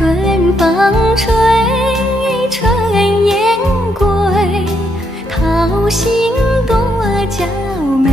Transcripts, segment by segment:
春风吹春燕归，桃心多娇美。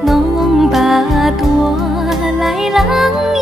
侬把朵来郎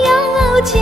要将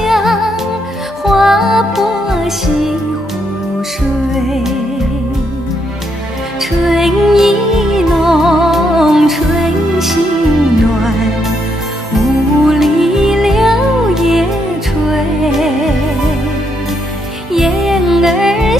花破心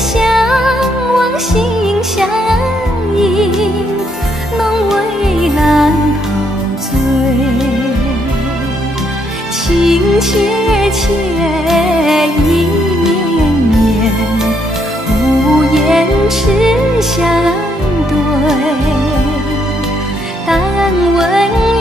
相望，心相印，侬为难陶醉，情切切，意绵绵，无言痴相对。但闻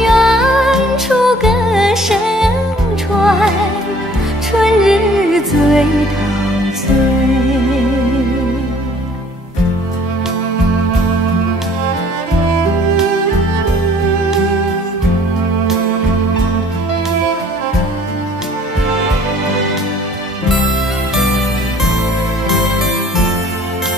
远处歌声传，春日最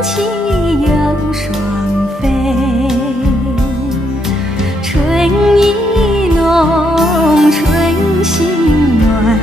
双栖又双飞。春意浓，春心暖，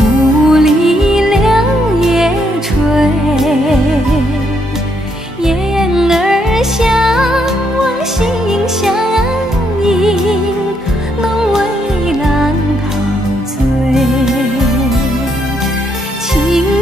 雾里柳叶垂。燕儿相望，心相印，浓为郎陶醉。情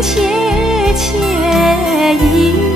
切切，意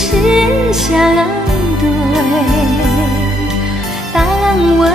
痴相对。但闻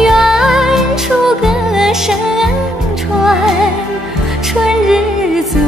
远处歌声传，春日最